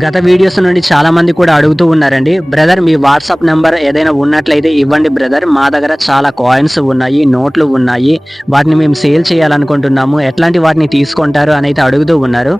గత వీడియోస్ నుండి చాలా మంది కూడా అడుగుతూ ఉన్నారండి బ్రదర్ మీ వాట్సాప్ నెంబర్ ఏదైనా ఉన్నట్లయితే ఇవ్వండి బ్రదర్. మా దగ్గర చాలా కాయిన్స్ ఉన్నాయి నోట్లు ఉన్నాయి. వాటిని మేము సేల్ చేయాలనుకుంటున్నాము. ఎట్లాంటి వాటిని తీసుకుంటారు అని అయితే అడుగుతూ ఉన్నారు.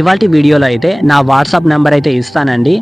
ఇవాటి వీడియోలో అయితే నా వాట్సాప్ నెంబర్ అయితే ఇస్తానండి.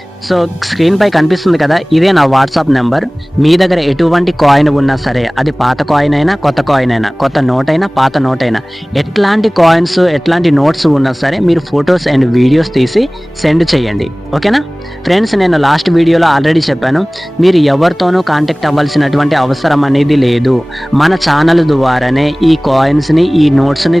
సో స్క్రీన్ పై కనిపిస్తుంది కదా ఇదే నా వాట్సాప్ నెంబర్ మీ దగ్గర ఎటువంటి కాయిన్ ఉన్నా సరే అది పాత కాయిన్ అయినా కొత్త కాయిన్ అయినా కొత్త నోట్ అయినా పాత నోట్ అయినా ఎట్లాంటి కాయిన్స్ ఎట్లాంటి నోట్స్ ఉన్నా సరే మీరు ఫొటోస్ అండ్ వీడియోస్ తీసి సెండ్ చేయండి. ఓకేనా ఫ్రెండ్స్ నేను లాస్ట్ వీడియోలో ఆల్రెడీ చెప్పాను మీరు ఎవరితోనూ కాంటాక్ట్ అవ్వాల్సినటువంటి అవసరం అనేది లేదు. మన ఛానల్ ద్వారానే ఈ కాయిన్స్ని ఈ నోట్స్ని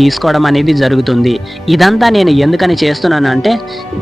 తీసుకోవడం అనేది జరుగుతుంది. ఇదంతా నేను ఎందుకని చేస్తున్నాను అంటే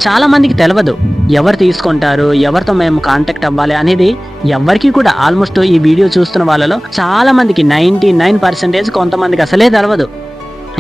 చాలామందికి తెలియదు ఎవరు తీసుకుంటారు ఎవరితో మేము కాంటాక్ట్ అవ్వాలి అనేది ఎవరికి కూడా ఆల్మోస్ట్ ఈ వీడియో చూస్తున్న వాళ్ళలో చాలా మందికి నైంటీ నైన్ పర్సెంటేజ్ కొంతమందికి అసలే తెలవదు.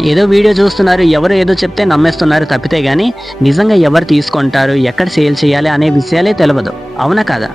ఏదో వీడియో చూస్తున్నారు ఎవరు ఏదో చెప్తే నమ్మేస్తున్నారు తప్పితే కానీ నిజంగా ఎవరు తీసుకుంటారు ఎక్కడ సేల్ చేయాలి అనే విషయాలే తెలియదు అవునా కదా?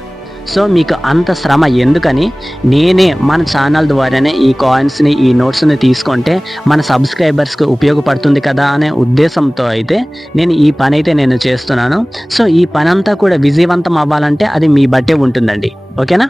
సో మీకు అంత శ్రమ ఎందుకని నేనే మన ఛానల్ ద్వారానే ఈ కాయిన్స్ని ఈ నోట్స్ని తీసుకుంటే మన సబ్స్క్రైబర్స్కి ఉపయోగపడుతుంది కదా అనే ఉద్దేశంతో అయితే నేను ఈ పని అయితే నేను చేస్తున్నాను. సో ఈ పని అంతా కూడా విజయవంతం అవ్వాలంటే అది మీ బట్టే ఉంటుందండి. ఓకేనా?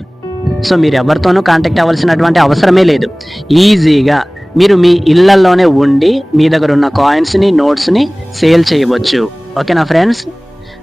సో మీరు ఎవరితోనూ కాంటాక్ట్ అవ్వాల్సినటువంటి అవసరమే లేదు. ఈజీగా మీరు మీ ఇళ్ళలోనే ఉండి మీ దగ్గర ఉన్న కాయిన్స్ని నోట్స్ని సేల్ చేయవచ్చు. ఓకేనా ఫ్రెండ్స్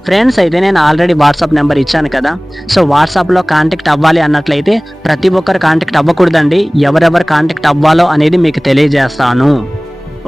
ఫ్రెండ్స్ అయితే నేను ఆల్రెడీ వాట్సాప్ నెంబర్ ఇచ్చాను కదా. సో వాట్సాప్లో కాంటాక్ట్ అవ్వాలి అన్నట్లయితే ప్రతి ఒక్కరు కాంటాక్ట్ అవ్వకూడదండి. ఎవరెవరు కాంటాక్ట్ అవ్వాలో అనేది మీకు తెలియజేస్తాను.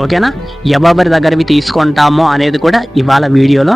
ఓకేనా? ఎవరెవరి దగ్గరవి తీసుకుంటామో అనేది కూడా ఇవాళ వీడియోలో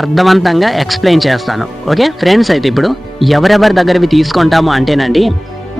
అర్థవంతంగా ఎక్స్ప్లెయిన్ చేస్తాను. ఓకే? ఫ్రెండ్స్ అయితే ఇప్పుడు ఎవరెవరి దగ్గరవి తీసుకుంటాము అంటేనండి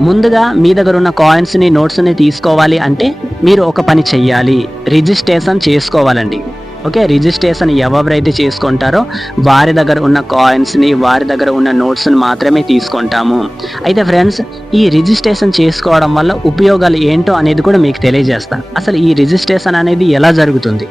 ముందుగా మీ దగ్గర ఉన్న కాయిన్స్ని నోట్స్ని తీసుకోవాలి అంటే మీరు ఒక పని చెయ్యాలి. రిజిస్ట్రేషన్ చేసుకోవాలండి. ఓకే రిజిస్ట్రేషన్ ఎవరైతే చేసుకుంటారో వారి దగ్గర ఉన్న కాయిన్స్ని వారి దగ్గర ఉన్న నోట్స్ని మాత్రమే తీసుకుంటాము. అయితే ఫ్రెండ్స్ ఈ రిజిస్ట్రేషన్ చేసుకోవడం వల్ల ఉపయోగాలు ఏంటో అనేది కూడా మీకు తెలియజేస్తా. అసలు ఈ రిజిస్ట్రేషన్ అనేది ఎలా జరుగుతుంది?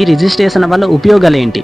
ఈ రిజిస్ట్రేషన్ వల్ల ఉపయోగాలు ఏంటి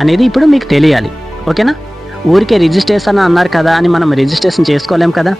అనేది ఇప్పుడు మీకు తెలియాలి. ఓకేనా? ఊరికే రిజిస్ట్రేషన్ అన్నారు కదా అని మనం రిజిస్ట్రేషన్ చేసుకోలేం కదా?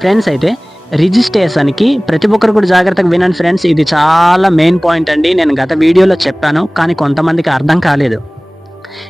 ఫ్రెండ్స్ అయితే రిజిస్ట్రేషన్కి ప్రతి ఒక్కరు కూడా జాగ్రత్తగా వినండి ఫ్రెండ్స్. ఇది చాలా మెయిన్ పాయింట్ అండి. నేను గత వీడియోలో చెప్పాను కానీ కొంతమందికి అర్థం కాలేదు.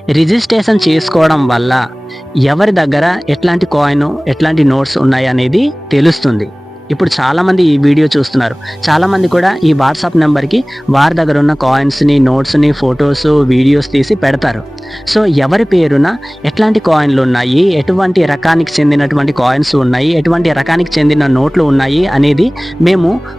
రిజిస్ట్రేషన్ చేసుకోవడం వల్ల ఎవరి దగ్గర ఎట్లాంటి కాయిన్ ఎట్లాంటి నోట్స్ ఉన్నాయి అనేది తెలుస్తుంది. ఇప్పుడు చాలామంది ఈ వీడియో చూస్తున్నారు. చాలామంది కూడా ఈ వాట్సాప్ నెంబర్కి వారి దగ్గర ఉన్న కాయిన్స్ని నోట్స్ని ఫొటోస్ వీడియోస్ తీసి పెడతారు. సో ఎవరి పేరున ఎట్లాంటి కాయిన్లు ఉన్నాయి? ఎటువంటి రకానికి చెందినటువంటి కాయిన్స్ ఉన్నాయి? ఎటువంటి రకానికి చెందిన నోట్లు ఉన్నాయి? అనేది మేము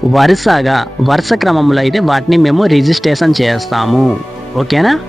వరుసగా వరుస క్రమంలో అయితే వాటిని మేము రిజిస్ట్రేషన్ చేస్తాము. ఓకేనా?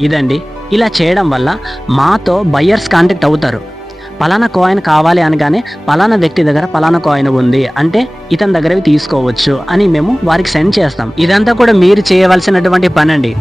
ఇదండి. ఇలా చేయడం వల్ల మాతో బయ్యర్స్ కాంటాక్ట్ అవుతారు. పలానా కాయిన్ కావాలి అనగానే పలానా వ్యక్తి దగ్గర పలానా కాయిన్ ఉంది. అంటే ఇతని దగ్గరవి తీసుకోవచ్చు అని మేము వారికి సెండ్ చేస్తాం. ఇదంతా కూడా మీరు చేయవలసినటువంటి పని అండి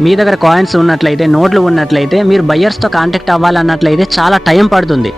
మీ దగ్గర కాయిన్స్ ఉన్నట్లయితే నోట్లు ఉన్నట్లయితే మీరు బయ్యర్స్తో కాంటాక్ట్ అవ్వాలన్నట్లయితే చాలా టైం పడుతుంది.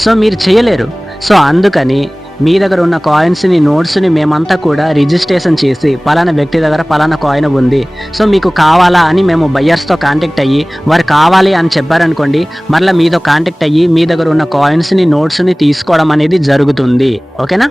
సో మీరు చేయలేరు. సో అందుకని మీ దగ్గర ఉన్న కాయిన్స్ని నోట్స్ని మేమంతా కూడా రిజిస్ట్రేషన్ చేసి పలానా వ్యక్తి దగ్గర పలానా కాయిన్ ఉంది. సో మీకు కావాలా అని మేము బయ్యర్స్తో కాంటాక్ట్ అయ్యి వారు కావాలి అని చెప్పారనుకోండి మరలా మీతో కాంటాక్ట్ అయ్యి మీ దగ్గర ఉన్న కాయిన్స్ని నోట్స్ని తీసుకోవడం అనేది జరుగుతుంది. ఓకేనా?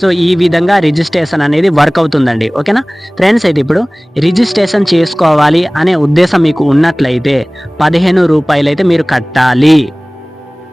సో ఈ విధంగా రిజిస్ట్రేషన్ అనేది వర్క్ అవుతుందండి. ఓకేనా? ఫ్రెండ్స్ అయితే ఇప్పుడు రిజిస్ట్రేషన్ చేసుకోవాలి అనే ఉద్దేశం మీకు ఉన్నట్లయితే పదిహేను రూపాయలు అయితే మీరు కట్టాలి.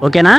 ఓకేనా?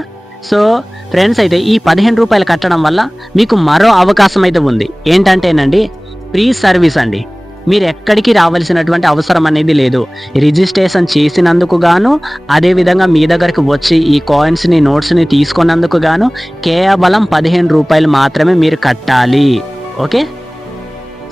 సో ఫ్రెండ్స్ అయితే ఈ పదిహేను రూపాయలు కట్టడం వల్ల మీకు మరో అవకాశం అయితే ఉంది. ఏంటంటేనండి ఫ్రీ సర్వీస్ అండి. మీరు ఎక్కడికి రావాల్సినటువంటి అవసరం అనేది లేదు. రిజిస్ట్రేషన్ చేసినందుకు గాను అదేవిధంగా మీ దగ్గరకు వచ్చి ఈ కాయిన్స్ని నోట్స్ని తీసుకున్నందుకు గాను కేవలం పదిహేను రూపాయలు మాత్రమే మీరు కట్టాలి. ఓకే?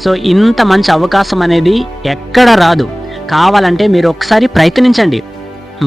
సో ఇంత మంచి అవకాశం అనేది ఎక్కడ రాదు. కావాలంటే మీరు ఒకసారి ప్రయత్నించండి.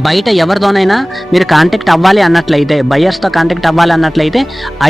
బయట ఎవరితోనైనా మీరు కాంటాక్ట్ అవ్వాలి అన్నట్లయితే బయర్స్తో కాంటాక్ట్ అవ్వాలి అన్నట్లయితే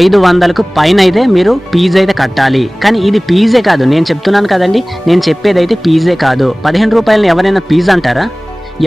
ఐదు వందలకు పైన అయితే మీరు ఫీజు అయితే కట్టాలి. కానీ ఇది ఫీజే కాదు. నేను చెప్తున్నాను కదండి నేను చెప్పేది అయితే ఫీజే కాదు. పదిహేను రూపాయలను ఎవరైనా పీజ్ అంటారా?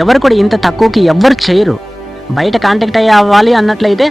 ఎవరు కూడా ఇంత తక్కువకి ఎవరు చేయరు. బయట కాంటాక్ట్ అయ్యి అవ్వాలి అన్నట్లయితే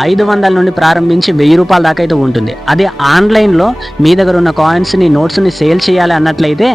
ఐదు వందల నుండి ప్రారంభించి వెయ్యి రూపాయల దాకా అయితే ఉంటుంది. అదే ఆన్లైన్లో మీ దగ్గర ఉన్న కాయిన్స్ని నోట్స్ని సేల్ చేయాలి అన్నట్లయితే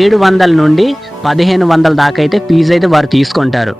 ఏడు వందల నుండి పదిహేను వందల దాకా అయితే ఫీజు అయితే వారు తీసుకుంటారు.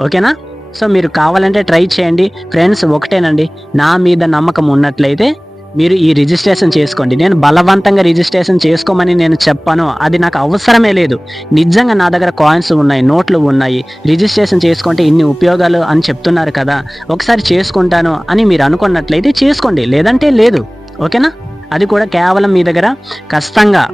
ఓకేనా? సో మీరు కావాలంటే ట్రై చేయండి. ఫ్రెండ్స్ ఒకటేనండి. నా మీద నమ్మకం ఉన్నట్లయితే మీరు ఈ రిజిస్ట్రేషన్ చేసుకోండి. నేను బలవంతంగా రిజిస్ట్రేషన్ చేసుకోమని నేను చెప్పాను. అది నాకు అవసరమే లేదు. నిజంగా నా దగ్గర కాయిన్స్ ఉన్నాయి నోట్లు ఉన్నాయి. రిజిస్ట్రేషన్ చేసుకుంటే ఇన్ని ఉపయోగాలు అని చెప్తున్నారు కదా. ఒకసారి చేసుకుంటాను అని మీరు అనుకున్నట్లయితే చేసుకోండి. లేదంటే లేదు. ఓకేనా? అది కూడా కేవలం మీ దగ్గర కష్టంగా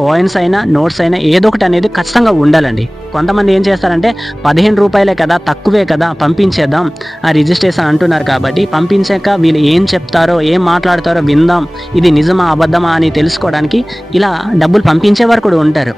కాయిన్స్ అయినా నోట్స్ అయినా ఏదో ఒకటి అనేది ఖచ్చితంగా ఉండాలండి. కొంతమంది ఏం చేస్తారంటే పదిహేను రూపాయలే కదా తక్కువే కదా పంపించేద్దాం ఆ రిజిస్ట్రేషన్ అంటున్నారు కాబట్టి పంపించాక వీళ్ళు ఏం చెప్తారో ఏం మాట్లాడతారో విందాం ఇది నిజమా అబద్ధమా అని తెలుసుకోవడానికి ఇలా డబ్బులు పంపించే వారు కూడా ఉంటారు.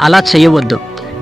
అలా చేయవద్దు.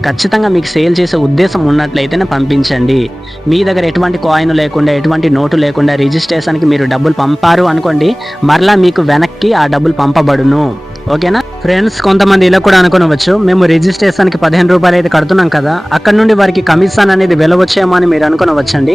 ఖచ్చితంగా మీకు సేల్ చేసే ఉద్దేశం ఉన్నట్లయితేనే పంపించండి. మీ దగ్గర ఎటువంటి కాయిన్ లేకుండా ఎటువంటి నోటు లేకుండా రిజిస్ట్రేషన్కి మీరు డబ్బులు పంపారు అనుకోండి మరలా మీకు వెనక్కి ఆ డబ్బులు పంపబడును. ఓకేనా? ఫ్రెండ్స్ కొంతమంది ఇలా కూడా అనుకోవచ్చు మేము రిజిస్ట్రేషన్కి పదిహేను రూపాయలు అయితే కడుతున్నాం కదా అక్కడ నుండి వారికి కమిషన్ అనేది వెలవచ్చేమో అని మీరు అనుకోవచ్చండి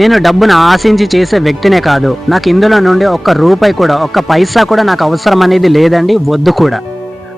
నేను డబ్బును ఆశించి చేసే వ్యక్తినే కాదు నాకు ఇందులో నుండి ఒక్క రూపాయి కూడా ఒక్క పైసా కూడా నాకు అవసరం అనేది లేదండి వద్దు కూడా.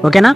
ఓకేనా?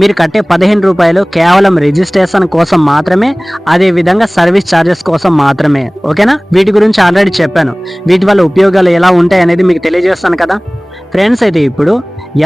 మీరు కట్టే పదిహేను రూపాయలు కేవలం రిజిస్ట్రేషన్ కోసం మాత్రమే అదే విధంగా సర్వీస్ ఛార్జెస్ కోసం మాత్రమే. ఓకేనా? వీటి గురించి ఆల్రెడీ చెప్పాను. వీటి వల్ల ఉపయోగాలు ఎలా ఉంటాయి అనేది మీకు తెలియజేస్తాను కదా. ఫ్రెండ్స్ అయితే ఇప్పుడు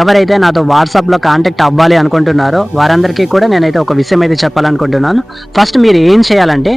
ఎవరైతే నాతో వాట్సాప్లో కాంటాక్ట్ అవ్వాలి అనుకుంటున్నారో వారందరికీ కూడా నేనైతే ఒక విషయం అయితే చెప్పాలనుకుంటున్నాను. ఫస్ట్ మీరు ఏం చేయాలంటే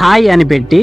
హాయ్ అని పెట్టి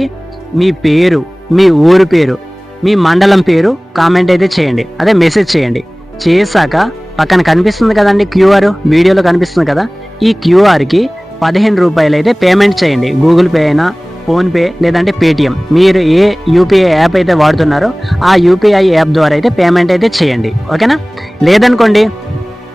మీ పేరు మీ ఊరు పేరు మీ మండలం పేరు కామెంట్ అయితే చేయండి. అదే మెసేజ్ చేయండి. చేశాక పక్కన కనిపిస్తుంది కదండి క్యూఆర్ వీడియోలో కనిపిస్తుంది కదా ఈ క్యూఆర్కి పదిహేను రూపాయలు అయితే పేమెంట్ చేయండి. గూగుల్ పే అయినా ఫోన్పే లేదంటే పేటిఎం. మీరు ఏ యూపీఐ యాప్ అయితే వాడుతున్నారో ఆ యూపీఐ యాప్ ద్వారా అయితే పేమెంట్ అయితే చేయండి. ఓకేనా? లేదనుకోండి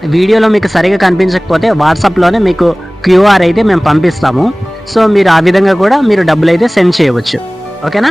వీడియోలో మీకు సరిగా కనిపించకపోతే వాట్సాప్లోనే మీకు క్యూఆర్ అయితే మేము పంపిస్తాము. సో మీరు ఆ విధంగా కూడా మీరు డబ్బులు అయితే సెండ్ చేయవచ్చు. ఓకేనా?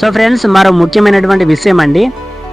సో ఫ్రెండ్స్ మరో ముఖ్యమైనటువంటి విషయం అండి.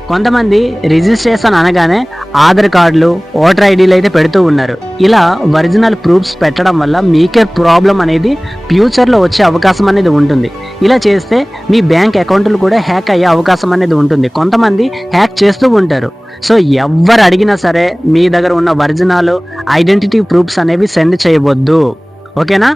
కొంతమంది రిజిస్ట్రేషన్ అనగానే ఆధార్ కార్డులు ఓటర్ ఐడీలు అయితే పెడుతూ ఉన్నారు. ఇలా ఒరిజినల్ ప్రూఫ్స్ పెట్టడం వల్ల మీకే ప్రాబ్లం అనేది ఫ్యూచర్లో వచ్చే అవకాశం అనేది ఉంటుంది. ఇలా చేస్తే మీ బ్యాంక్ అకౌంట్లు కూడా హ్యాక్ అయ్యే అవకాశం అనేది ఉంటుంది. కొంతమంది హ్యాక్ చేస్తూ ఉంటారు. సో ఎవరు అడిగినా సరే మీ దగ్గర ఉన్న ఒరిజినల్ ఐడెంటిటీ ప్రూఫ్స్ అనేవి సెండ్ చేయవద్దు. ఓకేనా?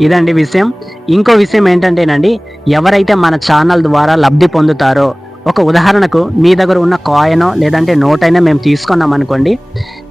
ఇదండి విషయం. ఇంకో విషయం ఏంటంటేనండి ఎవరైతే మన ఛానల్ ద్వారా లబ్ధి పొందుతారో ఒక ఉదాహరణకు మీ దగ్గర ఉన్న కాయినో లేదంటే నోట్ అయినా మేము తీసుకున్నాం అనుకోండి.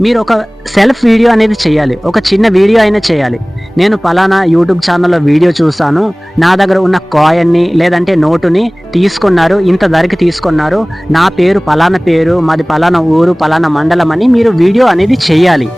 మీరు ఒక సెల్ఫ్ వీడియో అనేది చేయాలి. ఒక చిన్న వీడియో అయినా చేయాలి. నేను పలానా యూట్యూబ్ ఛానల్లో వీడియో చూసాను నా దగ్గర ఉన్న కాయిన్ని లేదంటే నోటుని తీసుకున్నారు. ఇంత ధరకి తీసుకున్నారు. నా పేరు పలానా పేరు మాది పలానా ఊరు పలానా మండలం అని మీరు వీడియో అనేది చేయాలి.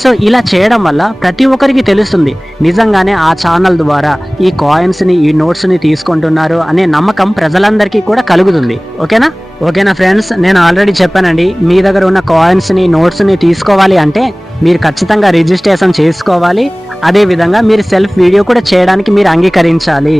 సో ఇలా చేయడం వల్ల ప్రతి ఒక్కరికి తెలుస్తుంది నిజంగానే ఆ ఛానల్ ద్వారా ఈ కాయిన్స్ని ఈ నోట్స్ని తీసుకుంటున్నారు అనే నమ్మకం ప్రజలందరికీ కూడా కలుగుతుంది. ఓకేనా? ఓకేనా ఫ్రెండ్స్ నేను ఆల్రెడీ చెప్పానండి. మీ దగ్గర ఉన్న కాయిన్స్ని నోట్స్ని తీసుకోవాలి అంటే మీరు ఖచ్చితంగా రిజిస్ట్రేషన్ చేసుకోవాలి. అదే విధంగా మీరు సెల్ఫ్ వీడియో కూడా చేయడానికి మీరు అంగీకరించాలి.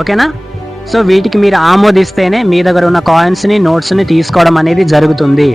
ఓకేనా? సో వీటికి మీరు ఆమోదిస్తేనే మీ దగ్గర ఉన్న కాయిన్స్ని నోట్స్ని తీసుకోవడం అనేది జరుగుతుంది.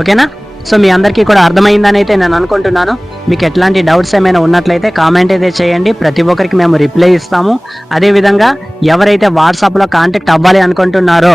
ఓకేనా? సో మీ అందరికీ కూడా అర్థమైందని అయితే నేను అనుకుంటున్నాను. మీకు ఎట్లాంటి డౌట్స్ ఏమైనా ఉన్నట్లయితే కామెంట్ అయితే చేయండి. ప్రతి ఒక్కరికి మేము రిప్లై ఇస్తాము. అదేవిధంగా ఎవరైతే వాట్సాప్లో కాంటాక్ట్ అవ్వాలి అనుకుంటున్నారో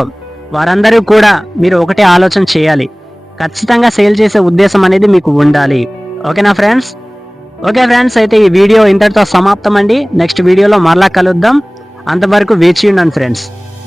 వారందరూ కూడా మీరు ఒకటే ఆలోచన చేయాలి. ఖచ్చితంగా సేల్ చేసే ఉద్దేశం అనేది మీకు ఉండాలి. ఓకేనా ఫ్రెండ్స్? ఓకే ఫ్రెండ్స్ అయితే ఈ వీడియో ఇంతటితో సమాప్తం అండి నెక్స్ట్ వీడియోలో మరలా కలుద్దాం. అంతవరకు వేచి ఉన్నాను ఫ్రెండ్స్.